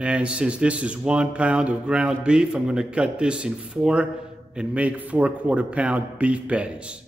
And since this is one pound of ground beef, I'm gonna cut this in four and make four quarter pound beef patties.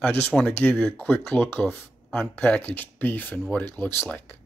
I just want to give you a quick look of unpackaged beef and what it looks like.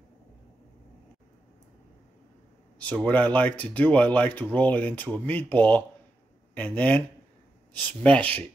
So what I like to do, I like to roll it into a meatball and then smash it.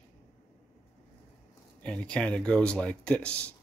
And it kind of goes like this.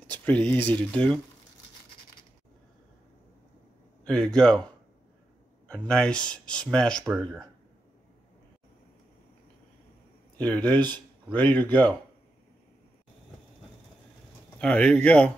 It's pretty easy to do. There you go. A nice smash burger. Here it is, ready to go. All right, here you go.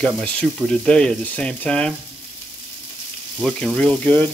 Got my super today at the same time. Looking real good.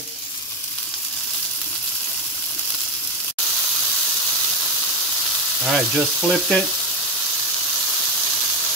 Alright, just flipped it.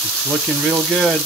It's looking real good.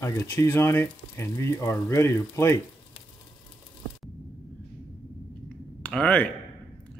I got cheese on it and we are ready to plate. All right,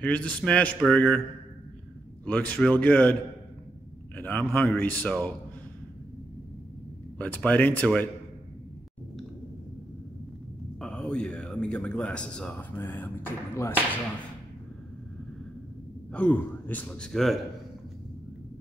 here's the smash burger. Looks real good. And I'm hungry, so let's bite into it. Oh yeah, let me get my glasses off, man. Let me take my glasses off. Ooh, this looks good.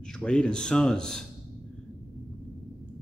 Schweid and Sons.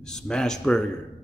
Smash burger.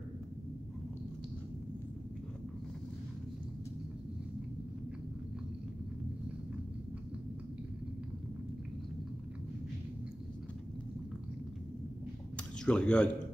It's really good.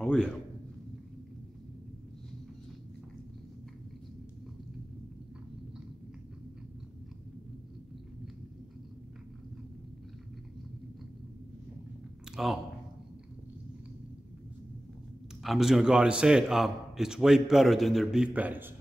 Oh yeah. Oh. I'm just going to go out and say it. Uh, it's way better than their beef patties.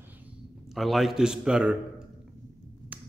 I like this better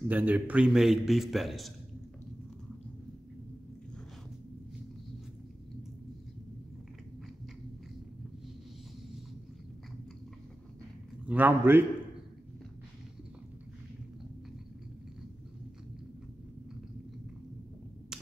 than their pre-made beef patties. Ground beef.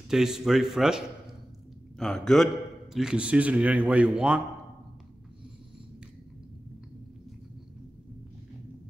Tastes very fresh, uh, good. You can season it any way you want.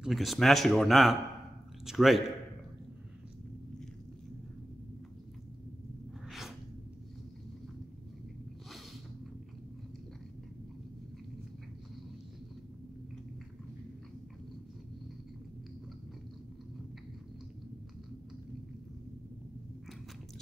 You can smash it or not. It's great.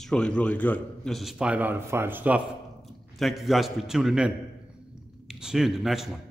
It's really, really good. This is five out of five stuff. Thank you guys for tuning in. See you in the next one.